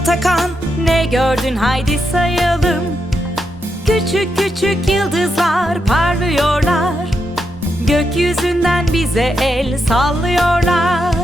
Atakan ne gördün? Haydi sayalım. Küçük küçük yıldızlar parlıyorlar. Gökyüzünden bize el sallıyorlar.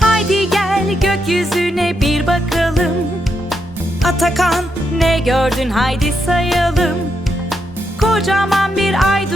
Haydi gel gökyüzüne bir bakalım. Atakan ne gördün? Haydi sayalım. Kocaman bir ay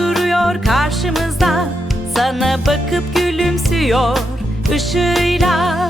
duruyor karşımızda. Sana bakıp gülümsüyor ışığıyla.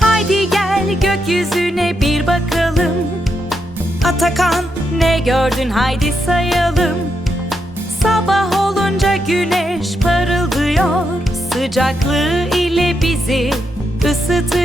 Haydi gel gökyüzüne bir bakalım. Atakan ne gördün? Haydi sayalım. Sabah olunca güneş parıldıyor. Sıcaklığı ile bizi ısıtıyor